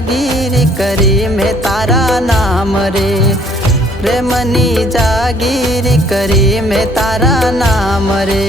જાગીર કરી મેં તારા નામ રે. પ્રેમની જાગીરી કરી મેં તારા નામ રે.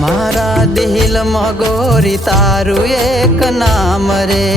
મારા દિલમાં ગોરી તારું એક નામ રે.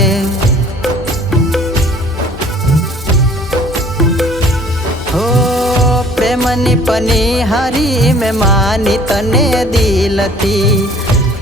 પ્રેમની પની હરી મેં માની તને દિલથી.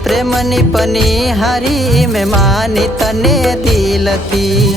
પ્રેમની પની હારી મેં માની તને દિલથી.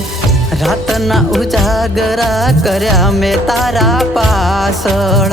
રાતના ઉજાગરા કર્યા મેં તારા પાછળ.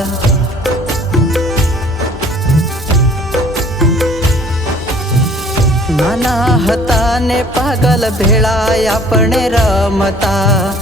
નાના હતા ને પાગલ ભેળાય આપણે રમતા.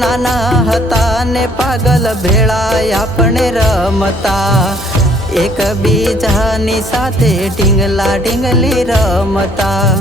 નાના હતા ને પાગલ ભેળાય આપણે રમતા. એકબીજાની સાથે ટીંગલા ટીંગલી રમતા.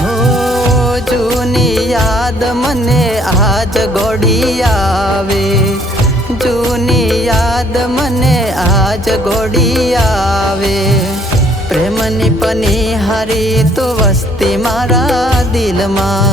હો, જૂની યાદ મને આજ ગોડી આવે. જૂની યાદ મને આજ ગોડી આવે. પ્રેમની પની હારી તો વસ્તી મારા દિલમાં.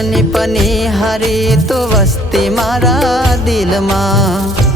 પ્રેમની પની હારી તો વસ્તી મારા દિલમાં.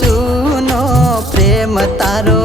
જૂનો પ્રેમ તારો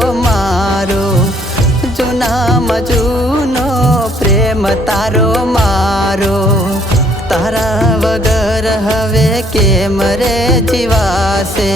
હવે કેમ રે જીવાશે?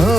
હો,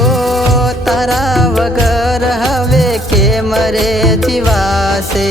તારા વગર હવે કેમ રે જીવાશે?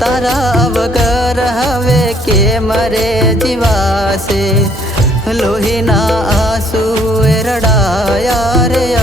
તારા વગર હવે કેમ રે જીવાશે? લોહીના આંસુ રડાયા રે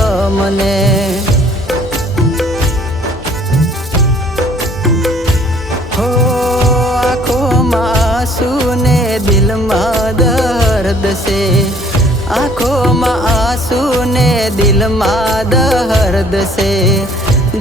દિલમાં દર્દ છે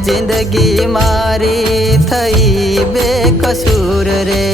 જિંદગી મારી થઈ બે કસૂર રે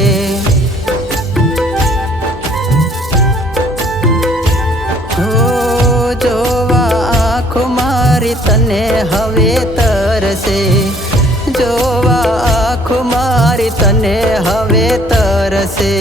જોવા આંખો તને હવે તરસે જોવા ખુમારી મારી તને હવે તરસે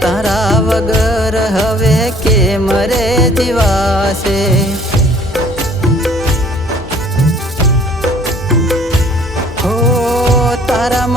તારા વગર હવે કે મરે જીવાશે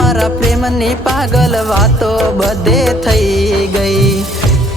મારા પ્રેમની પાગલ વાતો બધે થઈ ગઈ.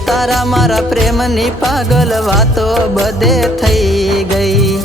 તારા મારા પ્રેમની પાગલ વાતો બધે થઈ ગઈ.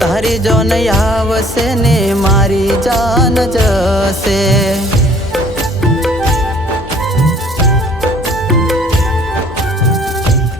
તારી જોન આવશે ને મારી જાન જશે.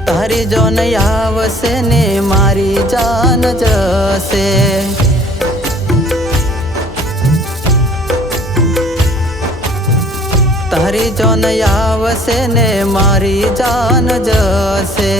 તારી જોન આવશે ને મારી જાન જશે. જોન આવશે ને મારી જાન જશે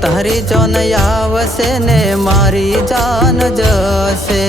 તારી જોન આવશે ને મારી જાન જશે